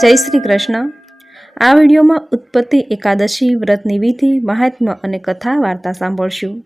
જય શ્રી કૃષ્ણ. આ વિડીયોમાં ઉત્પત્તિ એકાદશી, વ્રતની વિધિ, મહાત્મ્ય અને કથા વાર્તા સાંભળશું.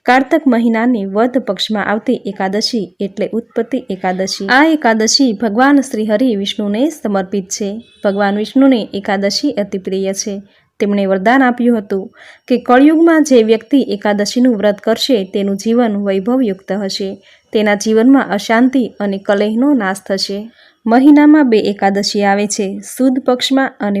કારતક મહિનાની વધ પક્ષમાં આવતી એકાદશી એટલે ઉત્પત્તિ એકાદશી. આ એકાદશી ભગવાન શ્રી હરિ વિષ્ણુને સમર્પિત છે. ભગવાન વિષ્ણુને એકાદશી અતિ પ્રિય છે. તેમણે વરદાન આપ્યું હતું કે કળયુગમાં જે વ્યક્તિ એકાદશીનું વ્રત કરશે તેનું જીવન વૈભવયુક્ત હશે. તેના જીવનમાં અશાંતિ અને કલેહનો નાશ થશે. મહિનામાં બે એકાદશી આવે છે, સુદ પક્ષમાં અને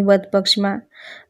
વદ પક્ષમાં.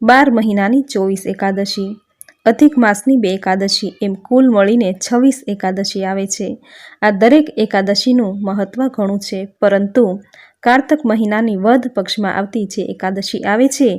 બાર મહિનાની ચોવીસ એકાદશી. અધિક માસની બે એકાદશી એમ કુલ મળીને છવ્વીસ એકાદશી આવે છે. આ દરેક એકાદશીનું મહત્ત્વ ઘણું છે, પરંતુ કારતક મહિનાની વધ પક્ષમાં આવતી જે એકાદશી આવે છે,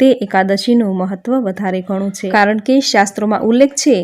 તે એકાદશીનું મહત્ત્વ વધારે ઘણું છે. કારણ કે શાસ્ત્રોમાં ઉલ્લેખ છે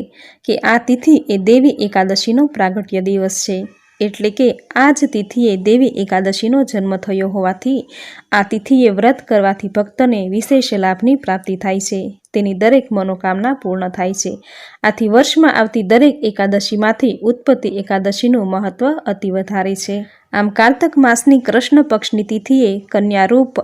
કે આ તિથિ એ દેવી એકાદશીનો પ્રાગટ્ય દિવસ છે. એટલે કે આ જ તિથિએ દેવી એકાદશીનો જન્મ થયો હોવાથી આ તિથિએ વ્રત કરવાથી ભક્તને વિશેષ લાભની પ્રાપ્તિ થાય છે. તેની દરેક મનોકામના પૂર્ણ થાય છે. આથી વર્ષમાં આવતી દરેક એકાદશીમાંથી ઉત્પત્તિ એકાદશીનું મહત્વ અતિ વધારે છે. આમ કારતક માસની કૃષ્ણ પક્ષની તિથિએ કન્યારૂપ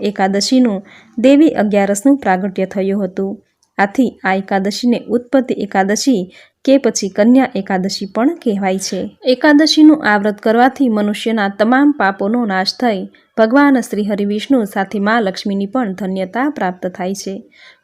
એકાદશીનું દેવી અગિયારસનું પ્રાગટ્ય થયું હતું. આથી આ એકાદશીને ઉત્પત્તિ એકાદશી કે પછી કન્યા એકાદશી પણ કહેવાય છે. એકાદશીનું આ વ્રત કરવાથી મનુષ્યના તમામ પાપોનો નાશ થઈ ભગવાન શ્રી હરિવિષ્ણુ સાથે મા લક્ષ્મીની પણ ધન્યતા પ્રાપ્ત થાય છે.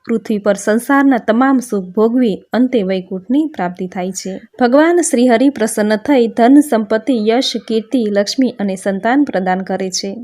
પૃથ્વી પર સંસારના તમામ સુખ ભોગવી અંતે વૈકુંઠની પ્રાપ્તિ થાય છે. ભગવાન શ્રી હરિ પ્રસન્ન થઈ ધન સંપત્તિ, યશ, કીર્તિ, લક્ષ્મી અને સંતાન પ્રદાન કરે છે.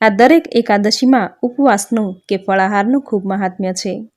આ દરેક એકાદશીમાં ઉપવાસનું કે ફળાહારનું ખૂબ મહાત્મ્ય છે.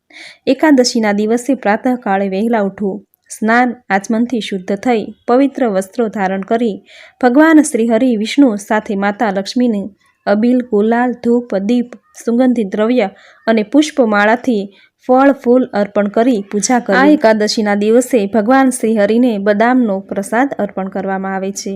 એકાદશીના દિવસે પ્રાતઃકાળે વહેલા ઉઠવું સ્નાન આચમનથી શુદ્ધ થઈ પવિત્ર વસ્ત્રો ધારણ કરી ભગવાન શ્રીહરિ વિષ્ણુ સાથે માતા લક્ષ્મીને અબીલ ગુલાલ, ધૂપ, દીપ સુગંધિત દ્રવ્ય અને પુષ્પમાળાથી ફળ, ફૂલ અર્પણ કરી પૂજા કરી. આ એકાદશીના દિવસે ભગવાન શ્રીહરિને બદામનો પ્રસાદ અર્પણ કરવામાં આવે છે.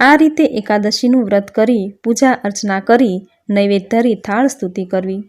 આ રીતે એકાદશીનું વ્રત કરી પૂજા અર્ચના કરી નૈવેદ્ય ધરી થાળ સ્તુતિ કરવી.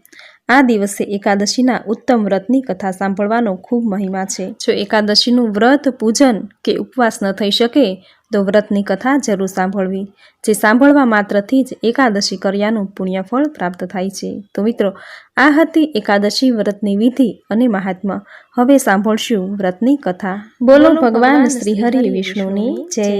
આ દિવસે એકાદશીના ઉત્તમ વ્રતની કથા સાંભળવાનો ખૂબ મહિમા છે. જો એકાદશીનું વ્રત પૂજન કે ઉપવાસ ન થઈ શકે તો વ્રતની કથા જરૂર સાંભળવી જે સાંભળવા માત્રથી જ એકાદશી કર્યાનું પુણ્યફળ પ્રાપ્ત થાય છે. તો મિત્રો આ હતી એકાદશી વ્રતની વિધિ અને મહાત્મા હવે સાંભળશું વ્રતની કથા. બોલો ભગવાન શ્રી હરિ વિષ્ણુની જય.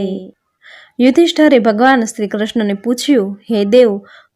યુધિષ્ઠરે ભગવાન શ્રી કૃષ્ણને પૂછ્યું હે દેવ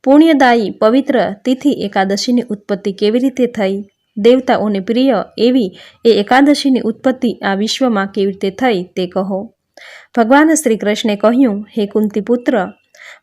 પુણ્યદાયી પવિત્ર તિથિ એકાદશીની ઉત્પત્તિ કેવી રીતે થઈ? દેવતાઓને પ્રિય એવી એ એકાદશીની ઉત્પત્તિ આ વિશ્વમાં કેવી રીતે થઈ તે કહો. ભગવાન શ્રી કૃષ્ણે કહ્યું, હે કુંતી પુત્ર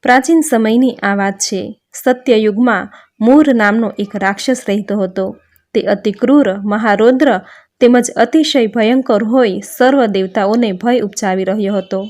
પ્રાચીન સમયની આ વાત છે. સત્યયુગમાં મૂર નામનો એક રાક્ષસ રહેતો હતો. તે અતિ ક્રૂર, મહારૌદ્ર તેમજ અતિશય ભયંકર હોય સર્વ દેવતાઓને ભય ઉપજાવી રહ્યો હતો.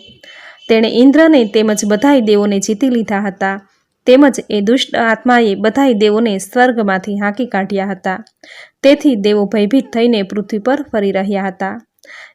તેણે ઇન્દ્રને તેમજ બધાય દેવોને જીતી લીધા હતા. તેમજ એ દુષ્ટ આત્માએ બધાય દેવોને સ્વર્ગમાંથી હાંકી કાઢ્યા હતા. તેથી દેવો ભયભીત થઈને પૃથ્વી પર ફરી રહ્યા હતા.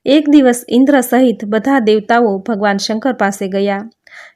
એક દિવસ ઇન્દ્ર સહિત બધા દેવતાઓ ભગવાન શંકર પાસે ગયા.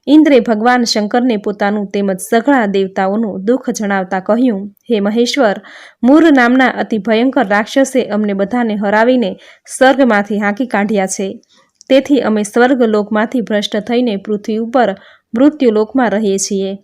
ઇન્દ્રે ભગવાન શંકરને પોતાનું તેમજ સઘળા દેવતાઓનું દુઃખ જણાવતા કહ્યું, હે મહેશ્વર, મૂર નામના અતિ ભયંકર રાક્ષસે અમને બધાને હરાવીને સ્વર્ગમાંથી હાંકી કાઢ્યા છે. તેથી અમે સ્વર્ગલોકમાંથી ભ્રષ્ટ થઈને પૃથ્વી ઉપર મૃત્યુલોકમાં રહીએ છીએ.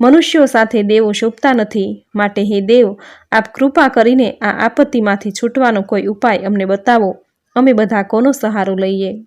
મનુષ્યો સાથે દેવો શોભતા નથી. માટે હે દેવ, આપ કૃપા કરીને આ આપત્તિમાંથી છૂટવાનો કોઈ ઉપાય અમને બતાવો. અમે બધા કોનો સહારો લઈએ?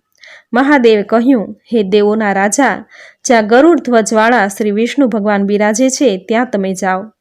મહાદેવે કહ્યું, હે દેવોના રાજા, જ્યાં ગરુડ ધ્વજવાળા શ્રી વિષ્ણુ ભગવાન બિરાજે છે, ત્યાં તમે જાઓ.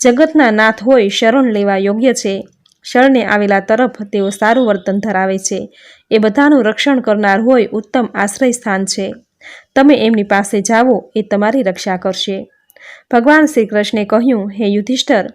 જગતના નાથ હોય શરણ લેવા યોગ્ય છે. શરણે આવેલા તરફ તેઓ સારું વર્તન ધરાવે છે. એ બધાનું રક્ષણ કરનાર હોય ઉત્તમ આશ્રય સ્થાન છે. તમે એમની પાસે જાઓ, એ તમારી રક્ષા કરશે. ભગવાન શ્રી કહ્યું, હે યુધિષ્ઠર,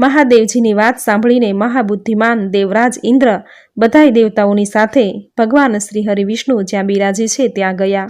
મહાદેવજીની વાત સાંભળીને મહાબુદ્ધિમાન દેવરાજ ઇન્દ્ર બધાય દેવતાઓની સાથે ભગવાન શ્રી હરિવિષ્ણુ જ્યાં બિરાજે છે ત્યાં ગયા.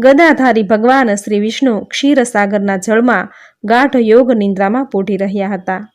ગદાધારી ભગવાન શ્રી વિષ્ણુ ક્ષીરસાગરના જળમાં ગાઢ યોગ નિંદ્રામાં પોઢી રહ્યા હતા.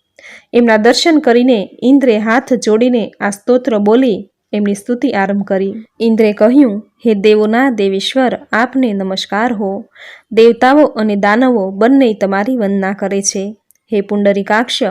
એમના દર્શન કરીને ઇન્દ્રે હાથ જોડીને આ સ્તોત્ર બોલી એમની સ્તુતિ આરંભ કરી. ઇન્દ્રે કહ્યું, હે દેવોના દેવેશ્વર, આપને નમસ્કાર હો. દેવતાઓ અને દાનવો બંને તમારી વંદના કરે છે. હે પુંડરીકાક્ષ,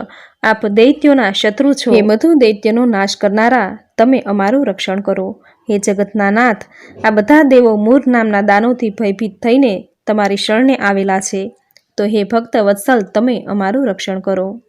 આપ દૈત્યોના શત્રુ છો. હે મધુ દૈત્યનો નાશ કરનારા, તમે અમારું રક્ષણ કરો. હે જગતના નાથ આ બધા દેવો મૂર નામના દાનોથી ભયભીત થઈને તમારી શરણે આવેલા છે. તો હે ભક્ત વત્સલ, તમે અમારું રક્ષણ કરો.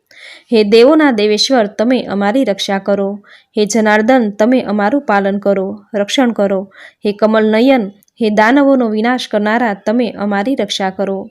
હે દેવોના દેવેશ્વર, તમે અમારી રક્ષા કરો. હે જનાર્દન, તમે અમારું પાલન કરો, રક્ષણ કરો. હે કમલ નયન હે દાનવોનો વિનાશ કરનારા, તમે અમારી રક્ષા કરો.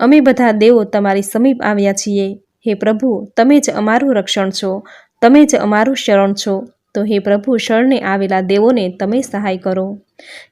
અમે બધા દેવો તમારી સમીપ આવ્યા છીએ. હે પ્રભુ, તમે જ અમારું રક્ષણ છો. તમે જ અમારું શરણ છો. તો હે પ્રભુ, શરણે આવેલા દેવોને તમે સહાય કરો.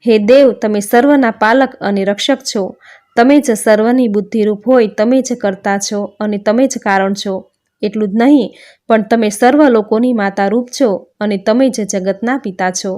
હે દેવ, તમે સર્વના પાલક અને રક્ષક છો. તમે જ સર્વની બુદ્ધિરૂપ હોય, તમે જ કરતા છો અને તમે જ કારણ છો. એટલું જ નહીં, પણ તમે સર્વ લોકોની માતા રૂપ છો અને તમે જ જગતના પિતા છો.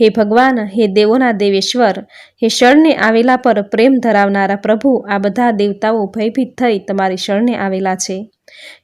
હે ભગવાન, હે દેવોના દેવેશ્વર, હે શરણે આવેલા પર પ્રેમ ધરાવનારા પ્રભુ, આ બધા દેવતાઓ ભયભીત થઈ તમારી શરણે આવેલા છે.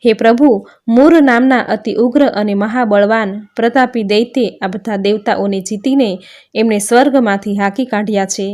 હે પ્રભુ, મૂર નામના અતિ ઉગ્ર અને મહાબળવાન, પ્રતાપી દૈત્ય આ બધા દેવતાઓને જીતીને એમણે સ્વર્ગમાંથી હાકી કાઢ્યા છે.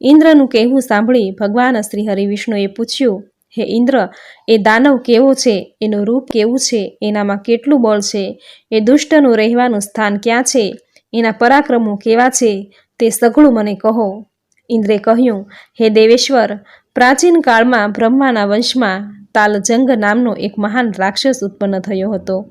ઇન્દ્રનું કહેવું સાંભળી ભગવાન શ્રી હરિવિષ્ણુએ પૂછ્યું હે ઇન્દ્ર, એ દાનવ કેવો છે? એનું રૂપ કેવું છે? એનામાં કેટલું બળ છે? એ દુષ્ટનું રહેવાનું સ્થાન ક્યાં છે? એના પરાક્રમો કેવા છે? તે સઘળું મને કહો. ઇન્દ્રે કહ્યું, હે દેવેશ્વર, પ્રાચીન કાળમાં બ્રહ્માના વંશમાં તાલજંગ નામનો એક મહાન રાક્ષસ ઉત્પન્ન થયો હતો.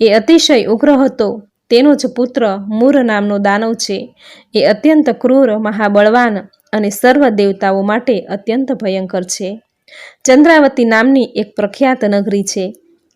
એ અતિશય ઉગ્ર હતો. તેનો જ પુત્ર મૂર નામનો દાનવ છે. એ અત્યંત ક્રૂર, મહાબળવાન અને સર્વ દેવતાઓ માટે અત્યંત ભયંકર છે. ચંદ્રાવતી નામની એક પ્રખ્યાત નગરી છે.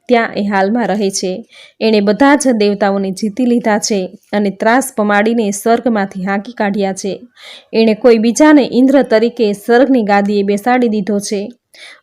ત્યાં એ હાલમાં રહે છે. એણે બધા જ દેવતાઓને જીતી લીધા છે અને ત્રાસ પમાડીને સ્વર્ગમાંથી હાંકી કાઢ્યા છે. એણે કોઈ બીજાને ઇન્દ્ર તરીકે સ્વર્ગની ગાદીએ બેસાડી દીધો છે.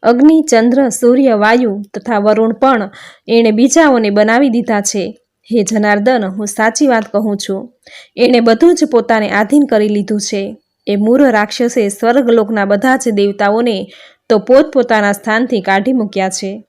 અગ્નિ, ચંદ્ર, સૂર્ય, વાયુ તથા વરુણ પણ એણે બીજાઓને બનાવી દીધા છે. હે જનાર્દન, હું સાચી વાત કહું છું. એણે બધું જ પોતાને આધીન કરી લીધું છે. એ મૂર રાક્ષસે સ્વર્ગલોકના બધા જ દેવતાઓને તો પોતપોતાના સ્થાનથી કાઢી મૂક્યા છે.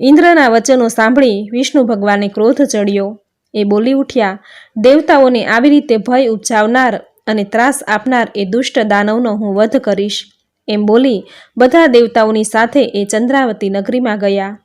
ઇન્દ્રના વચનો સાંભળી વિષ્ણુ ભગવાનને ક્રોધ ચડ્યો. એ બોલી ઉઠ્યા, દેવતાઓને આવી રીતે ભય ઉપજાવનાર અને ત્રાસ આપનાર એ દુષ્ટ દાનવનો હું વધ કરીશ. એમ બોલી બધા દેવતાઓની સાથે એ ચંદ્રાવતી નગરીમાં ગયા.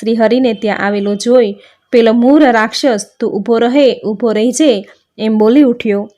શ્રીહરિને ત્યાં આવેલો જોઈ પેલો મૂર રાક્ષસ, તું ઊભો રહે, ઊભો રહેજે. એમ બોલી ઉઠ્યો.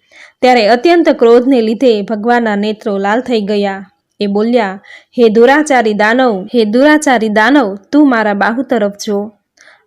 ત્યારે અત્યંત ક્રોધને લીધે ભગવાનના નેત્રો લાલ થઈ ગયા. એ બોલ્યા, હે દુરાચારી દાનવ, હે દુરાચારી દાનવ, તું મારા બાહુ તરફ જો.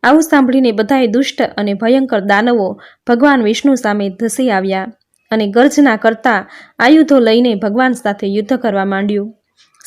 આવું સાંભળીને બધાએ દુષ્ટ અને ભયંકર દાનવો ભગવાન વિષ્ણુ સામે ધસી આવ્યા અને ગર્જના કરતા આયુધો લઈને ભગવાન સાથે યુદ્ધ કરવા માંડ્યું.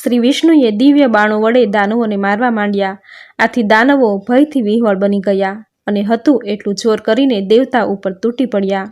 શ્રી વિષ્ણુએ દિવ્ય બાણો વડે દાનવોને મારવા માંડ્યા. આથી દાનવો ભયથી વિહવળ બની ગયા અને હતું એટલું જોર કરીને દેવતા ઉપર તૂટી પડ્યા.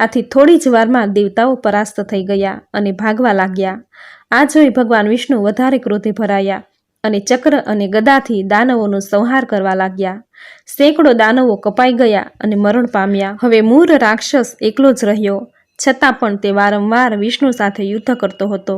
આથી થોડી જ વારમાં દેવતાઓ પરાસ્ત થઈ ગયા અને ભાગવા લાગ્યા. આ જોઈ ભગવાન વિષ્ણુ વધારે ક્રોધે ભરાયા અને ચક્ર અને ગદાથી દાનવોનો સંહાર કરવા લાગ્યા. સેંકડો દાનવો કપાઈ ગયા અને મરણ પામ્યા. હવે મૂર રાક્ષસ એકલો જ રહ્યો, છતાં પણ તે વારંવાર વિષ્ણુ સાથે યુદ્ધ કરતો હતો.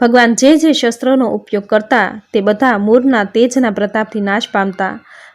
ભગવાન જે જે શસ્ત્રોનો ઉપયોગ કરતા તે બધા મૂરના તેજના પ્રતાપથી નાશ પામતા.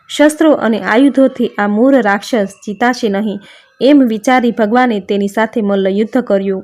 શસ્ત્રો અને આયુધોથી આ મૂર રાક્ષસ જીતાશે નહીં એમ વિચારી ભગવાને તેની સાથે મલ્લયુદ્ધ કર્યું.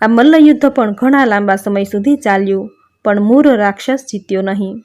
આ મલ્લયુદ્ધ પણ ઘણા લાંબા સમય સુધી ચાલ્યું, પણ મૂર રાક્ષસ જીત્યો નહીં.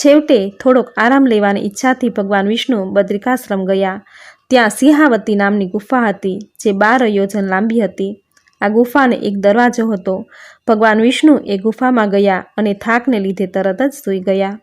છેવટે થોડોક આરામ લેવાની ઈચ્છાથી ભગવાન વિષ્ણુ બદ્રિકાશ્રમ ગયા. ત્યાં સિંહાવતી નામની ગુફા હતી, જે બાર યોજન લાંબી હતી. આ ગુફાને એક દરવાજો હતો. ભગવાન વિષ્ણુ એ ગુફામાં ગયા અને થાકને લીધે તરત જ સૂઈ ગયા.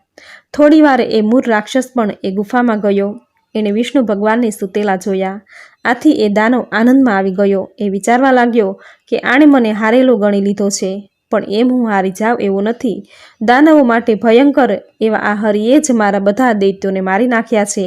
થોડી વારે એ મૂર રાક્ષસ પણ એ ગુફામાં ગયો. એણે વિષ્ણુ ભગવાનને સૂતેલા જોયા. આથી એ દાનવ આનંદમાં આવી ગયો. એ વિચારવા લાગ્યો કે આણે મને હારેલો ગણી લીધો છે, પણ એમ હું હારી જાઉં એવો નથી. દાનવો માટે ભયંકર એવા આ હરિએ જ મારા બધા દૈત્યોને મારી નાખ્યા છે.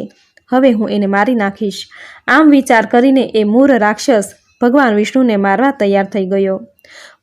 હવે હું એને મારી નાખીશ. આમ વિચાર કરીને એ મૂર રાક્ષસ ભગવાન વિષ્ણુને મારવા તૈયાર થઈ ગયો.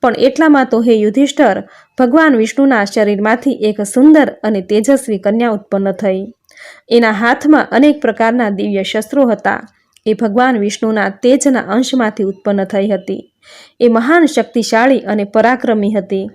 પણ એટલામાં તો હે યુધિષ્ઠર, ભગવાન વિષ્ણુના શરીરમાંથી એક સુંદર અને તેજસ્વી કન્યા ઉત્પન્ન થઈ. એના હાથમાં અનેક પ્રકારના દિવ્ય શસ્ત્રો હતા. એ ભગવાન વિષ્ણુના તેજના અંશમાંથી ઉત્પન્ન થઈ હતી. એ મહાન શક્તિશાળી અને પરાક્રમી હતી.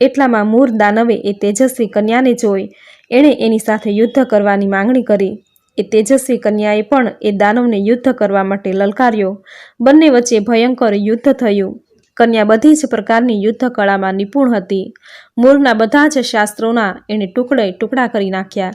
એટલામાં મૂર દાનવે એ તેજસ્વી કન્યાને જોઈ, એણે એની સાથે યુદ્ધ કરવાની માંગણી કરી. એ તેજસ્વી કન્યાએ પણ એ દાનવને યુદ્ધ કરવા માટે લલકાર્યો. બંને વચ્ચે ભયંકર યુદ્ધ થયું. કન્યા બધી જ પ્રકારની યુદ્ધ કળામાં નિપુણ હતી. મૂળના બધા જ શાસ્ત્રોના એણે ટુકડે ટુકડા કરી નાખ્યા.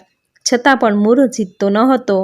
છતાં પણ મૂર જીતતો ન હતો.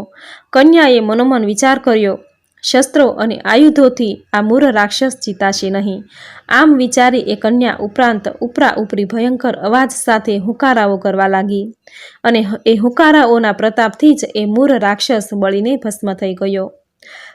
કન્યાએ મનોમન વિચાર કર્યો, શસ્ત્રો અને આયુધોથી આ મૂર રાક્ષસ જીતાશે નહીં. આમ વિચારી એ કન્યા ઉપરાંત ઉપરા ઉપરી ભયંકર અવાજ સાથે હુંકારાઓ કરવા લાગી અને એ હુંકારાઓના પ્રતાપથી જ એ મૂર રાક્ષસ બળીને ભસ્મ થઈ ગયો.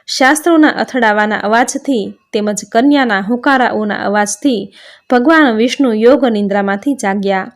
શાસ્ત્રોના અથડાવાના અવાજથી તેમજ કન્યાના હુંકારાઓના અવાજથી ભગવાન વિષ્ણુ યોગ નિંદ્રામાંથી જાગ્યા.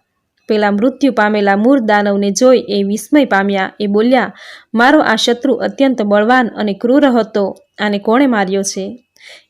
પેલા મૃત્યુ પામેલા મૂળ દાનવને જોઈ એ વિસ્મય પામ્યા. એ બોલ્યા, મારો આ શત્રુ અત્યંત બળવાન અને ક્રૂર હતો, આને કોણે માર્યો છે?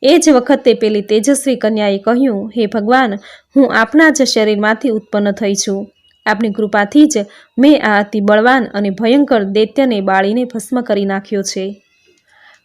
એ જ વખતે પેલી તેજસ્વી કન્યાએ કહ્યું, હે ભગવાન, હું આપના જ શરીરમાંથી ઉત્પન્ન થઈ છું. આપની કૃપાથી જ મેં આ અતિ બળવાન અને ભયંકર દૈત્યને બાળીને ભસ્મ કરી નાખ્યો છે.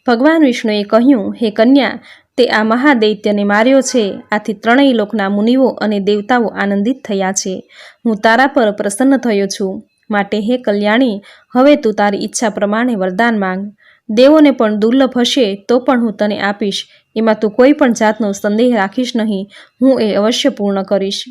ભગવાન વિષ્ણુએ કહ્યું, હે કન્યા તે આ મહાદૈત્યને માર્યો છે. આથી ત્રણેય લોકના મુનિઓ અને દેવતાઓ આનંદિત થયા છે. હું તારા પર પ્રસન્ન થયો છું. માટે હે કલ્યાણી, હવે તું તારી ઈચ્છા પ્રમાણે વરદાન માંગ. દેવોને પણ દુર્લભ હશે તો પણ હું તને આપીશ. એમાં તું કોઈ પણ જાતનો સંદેહ રાખીશ નહીં. હું એ અવશ્ય પૂર્ણ કરીશ.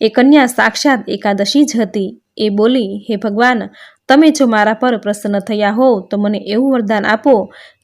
એ કન્યા સાક્ષાત એકાદશી જ હતી. એ બોલી, હે ભગવાન તમે જો મારા પર પ્રસન્ન થયા હોવ, તો મને એવું વરદાન આપો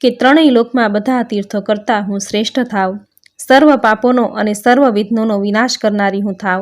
કે ત્રણેય લોકમાં બધા તીર્થો કરતાં હું શ્રેષ્ઠ થાવ. સર્વ પાપોનો અને સર્વ વિઘ્નોનો વિનાશ કરનારી હું થાવ.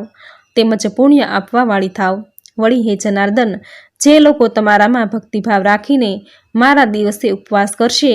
તેમજ પુણ્ય આપવાવાળી થાવ. વળી હે જનાર્દન, જે લોકો તમારામાં ભક્તિભાવ રાખીને મારા દિવસે ઉપવાસ કરશે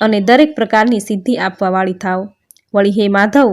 અને દરેક પ્રકારની સિદ્ધિ આપવાવાળી થાવ. વળી હે માધવ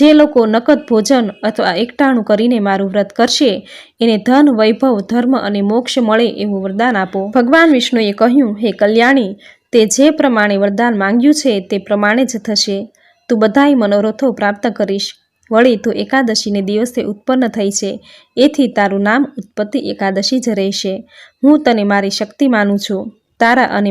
જે લોકો નકદ ભોજન અથવા એકટાણું કરીને મારું વ્રત કરશે, એને ધન, વૈભવ, ધર્મ અને મોક્ષ મળે એવું વરદાન આપો. ભગવાન વિષ્ણુએ કહ્યું, હે કલ્યાણી, તે જે પ્રમાણે વરદાન માંગ્યું છે, તે પ્રમાણે જ થશે. તું બધાય મનોરથો પ્રાપ્ત કરીશ. વળી તું એકાદશીને દિવસે ઉત્પન્ન થઈ છે. એથી તારું નામ ઉત્પત્તિ એકાદશી જ રહેશે. હું તને મારી શક્તિ માનું છું. તારા અને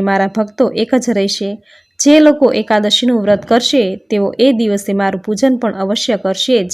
મારા ભક્તો એક જ રહેશે. જે લોકો એકાદશીનું વ્રત કરશે, તેઓ એ દિવસે મારું પૂજન પણ અવશ્ય કરશે જ.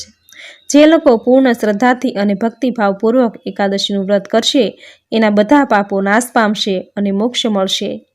જે લોકો પૂર્ણ શ્રદ્ધાથી અને ભક્તિભાવપૂર્વક એકાદશીનું વ્રત કરશે, એના બધા પાપો નાશ પામશે અને મોક્ષ મળશે.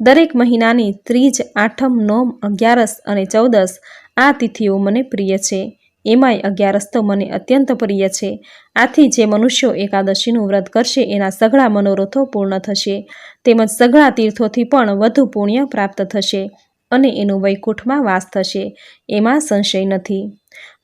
દરેક મહિનાની ત્રીજ, આઠમ, નોમ, અગિયારસ અને ચૌદસ આ તિથિઓ મને પ્રિય છે. એમાંય અગિયારસ તો મને અત્યંત પ્રિય છે. આથી જે મનુષ્યો એકાદશીનું વ્રત કરશે, એના સઘળા મનોરથો પૂર્ણ થશે. તેમજ સઘળા તીર્થોથી પણ વધુ પુણ્ય પ્રાપ્ત થશે અને એનું વૈકુંઠમાં વાસ થશે. એમાં સંશય નથી.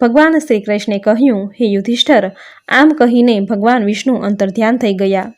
ભગવાન શ્રી કૃષ્ણે કહ્યું, હે યુધિષ્ઠર, આમ કહીને ભગવાન વિષ્ણુ અંતર્ધ્યાન થઈ ગયા.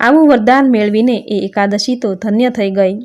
આવું વરદાન મેળવીને એ એકાદશી તો ધન્ય થઈ ગઈ.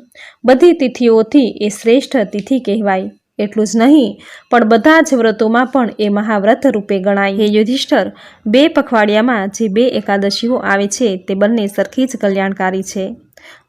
બધી તિથિઓથી એ શ્રેષ્ઠ તિથિ કહેવાય. એટલું જ નહીં, પણ બધા જ વ્રતોમાં પણ એ મહાવ્રત રૂપે ગણાય. હે યુધિષ્ઠર, બે પખવાડિયામાં જે બે એકાદશીઓ આવે છે, તે બંને સરખી જ કલ્યાણકારી છે.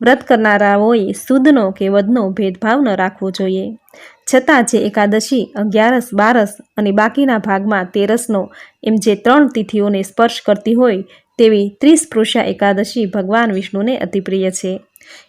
વ્રત કરનારાઓએ સુદનો કે વધનો ભેદભાવ ન રાખવો જોઈએ. છતાં જે એકાદશી, અગિયારસ, બારસ અને બાકીના ભાગમાં તેરસનો એમ જે ત્રણ તિથિઓને સ્પર્શ કરતી હોય, તેવી ત્રીસ પૃષ્યા એકાદશી ભગવાન વિષ્ણુને અતિપ્રિય છે.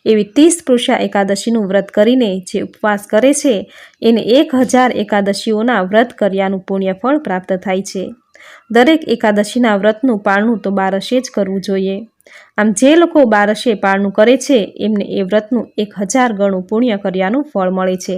એવી ત્રિસ્પૃશા એકાદશીનું વ્રત કરીને જે ઉપવાસ કરે છે, એને એક હજાર એકાદશીઓના વ્રત કર્યાનું પુણ્યફળ પ્રાપ્ત થાય છે. દરેક એકાદશીના વ્રતનું પાળનું તો બારસે જ કરવું જોઈએ. આમ જે લોકો બારસે પાળનું કરે છે, એમને એ વ્રતનું એક હજાર ગણું પુણ્ય કર્યાનું ફળ મળે છે.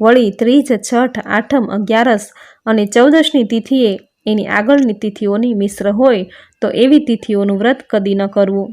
વળી ત્રીજ, છઠ, આઠમ, અગિયારસ અને ચૌદશની તિથિએ એની આગળની તિથિઓની મિશ્ર હોય, તો એવી તિથિઓનું વ્રત કદી ન કરવું.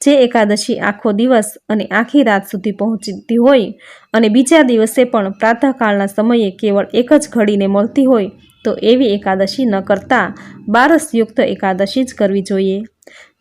જે એકાદશી આખો દિવસ અને આખી રાત સુધી પહોંચતી હોય અને બીજા દિવસે પણ પ્રાતઃકાળના સમયે કેવળ એક જ ઘડીને મળતી હોય, તો એવી એકાદશી ન કરતા બારસયુક્ત એકાદશી જ કરવી જોઈએ.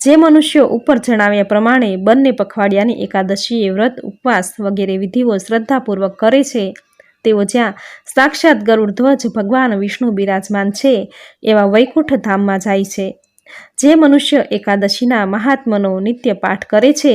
જે મનુષ્યો ઉપર જણાવ્યા પ્રમાણે બંને પખવાડિયાની એકાદશીએ વ્રત, ઉપવાસ વગેરે વિધિઓ શ્રદ્ધાપૂર્વક કરે છે. તેઓ જ્યાં સાક્ષાત ગરુડધ્વજ ભગવાન વિષ્ણુ બિરાજમાન છે, એવા વૈકુંઠ ધામમાં જાય છે. જે મનુષ્ય એકાદશીના મહાત્મનો નિત્ય પાઠ કરે છે,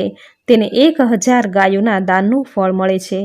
તેને એક હજાર ગાયોના દાનનું ફળ મળે છે.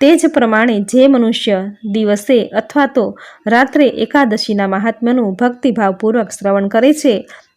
તે જ પ્રમાણે જે મનુષ્ય દિવસે અથવા તો રાત્રે એકાદશીના મહાત્મ્યનું ભક્તિભાવપૂર્વક શ્રવણ કરે છે,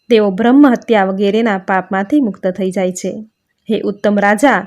તેઓ બ્રહ્મ હત્યા વગેરેના પાપમાંથી મુક્ત થઈ જાય છે. હે ઉત્તમ રાજા,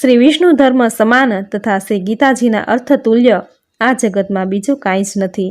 શ્રી વિષ્ણુ ધર્મ સમાન તથા શ્રી ગીતાજીના અર્થ તુલ્ય આ જગતમાં બીજું કાંઈ જ નથી.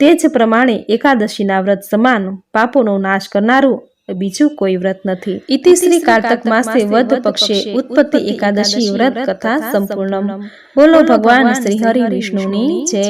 તે જ પ્રમાણે એકાદશીના વ્રત સમાન પાપોનો નાશ કરનારું બીજું કોઈ વ્રત નથી. ઇતિ શ્રી કાર્તક માસે વધ પક્ષે ઉત્પત્તિ એકાદશી વ્રત કથા સંપૂર્ણ. બોલો ભગવાન શ્રી હરિ વિષ્ણુની જય.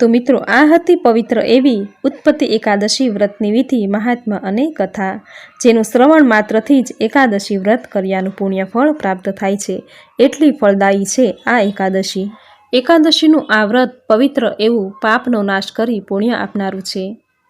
તો મિત્રો આ હતી પવિત્ર એવી ઉત્પત્તિ એકાદશી વ્રતની વિધિ મહાત્મા અને કથા જેનું શ્રવણ માત્રથી જ એકાદશી વ્રત કર્યાનું પુણ્ય ફળ પ્રાપ્ત થાય છે. એટલી ફળદાયી છે આ એકાદશી. એકાદશીનું આ વ્રત પવિત્ર એવું પાપનો નાશ કરી પુણ્ય આપનારું છે.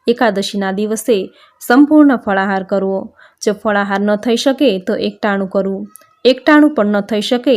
એકાદશીના દિવસે સંપૂર્ણ ફળાહાર કરવો. જો ફળાહાર ન થઈ શકે તો એકટાણું કરવું. એકટાણું પણ ન થઈ શકે,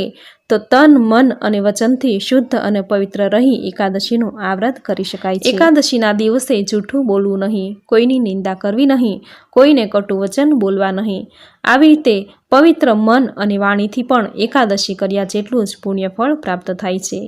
તો તન, મન અને વચનથી શુદ્ધ અને પવિત્ર રહી એકાદશીનું આવ્રત કરી શકાય છે. એકાદશીના દિવસે જૂઠું બોલવું નહીં, કોઈની નિંદા કરવી નહીં, કોઈને કટુ વચન બોલવા નહીં. આવી રીતે પવિત્ર મન અને વાણીથી પણ એકાદશી કર્યા જેટલું જ પુણ્યફળ પ્રાપ્ત થાય છે.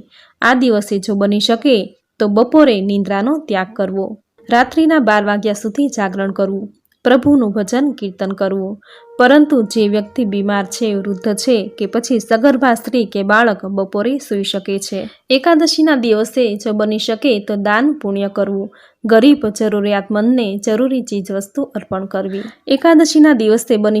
આ દિવસે જો બની શકે, તો બપોરે નિંદ્રાનો ત્યાગ કરવો. રાત્રિના બાર વાગ્યા સુધી જાગરણ કરવું. પ્રભુનું ભજન કીર્તન કરવું. પરંતુ જે વ્યક્તિ બીમાર છે, વૃદ્ધ છે કે પછી સગર્ભા સ્ત્રી કે બાળક બપોરે સૂઈ શકે છે. એકાદશીના દિવસે જો બની શકે તો દાન પુણ્ય કરવું. ગરીબ જરૂરિયાતમંદને જરૂરી ચીજ વસ્તુ અર્પણ કરવી. એકાદશીના દિવસે બની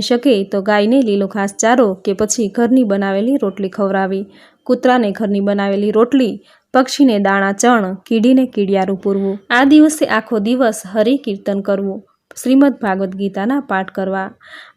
શકે તો ગાયને લીલો ઘાસચારો કે પછી ઘરની બનાવેલી રોટલી ખવડાવી. કૂતરાને ઘરની બનાવેલી રોટલી, પક્ષીને દાણા ચણ, કીડીને કીડિયારું પૂરવું. આ દિવસે આખો દિવસ હરિ કીર્તન કરવું. શ્રીમદ ભાગવદ્ ગીતાના પાઠ કરવા.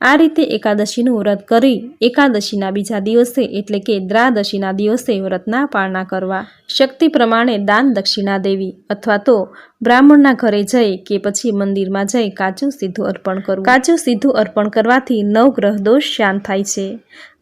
આ રીતે એકાદશીનું વ્રત કરી, એકાદશીના બીજા દિવસે એટલે કે દ્રાદશીના દિવસે વ્રતના પાળના કરવા. શક્તિ પ્રમાણે દાન દક્ષિણા દેવી અથવા તો બ્રાહ્મણના ઘરે જઈ કે પછી મંદિરમાં જઈ કાચું સીધું અર્પણ કરવું. કાચું સીધું અર્પણ કરવાથી નવ ગ્રહ દોષ શાંત થાય છે.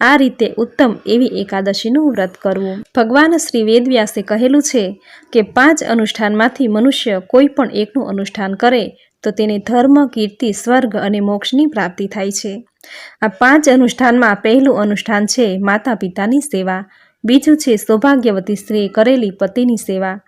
આ રીતે ઉત્તમ એવી એકાદશીનું વ્રત કરવું. ભગવાન શ્રી વેદવ્યાસે કહેલું છે કે પાંચ અનુષ્ઠાનમાંથી મનુષ્ય કોઈ પણ એકનું અનુષ્ઠાન કરે તો તેને ધર્મ, કીર્તિ, સ્વર્ગ અને મોક્ષની પ્રાપ્તિ થાય છે. આ પાંચ અનુષ્ઠાનમાં પહેલું અનુષ્ઠાન છે માતા પિતાની સેવા. બીજું છે સૌભાગ્યવતી સ્ત્રીએ કરેલી પતિની સેવા.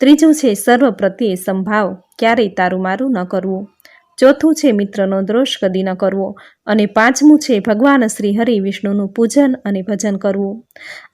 ત્રીજું છે સર્વ પ્રત્યે સંભાવ. ક્યારેય તારું મારું ન કરવું. ચોથું છે મિત્રનો દ્રોષ કદી ન કરવો. અને પાંચમું છે ભગવાન શ્રી હરિ વિષ્ણુનું પૂજન અને ભજન કરવું.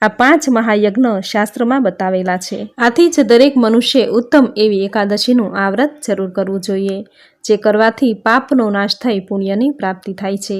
આ પાંચ મહાયજ્ઞ શાસ્ત્રમાં બતાવેલા છે. આથી જ દરેક મનુષ્ય ઉત્તમ એવી એકાદશીનું આ વ્રત જરૂર કરવું જોઈએ, જે કરવાથી પાપનો નાશ થઈ પુણ્યની પ્રાપ્તિ થાય છે.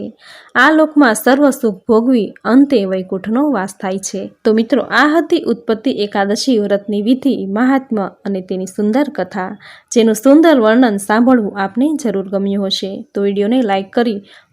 આ લોકમાં સર્વ સુખ ભોગવી અંતે વૈકુંઠનો વાસ થાય છે. તો મિત્રો, આ હતી ઉત્પત્તિ એકાદશી વ્રતની વિધિ, મહાત્મ્ય અને તેની સુંદર કથા, જેનું સુંદર વર્ણન સાંભળવું આપને જરૂર ગમ્યું હશે. તો વિડીયોને લાઇક કરી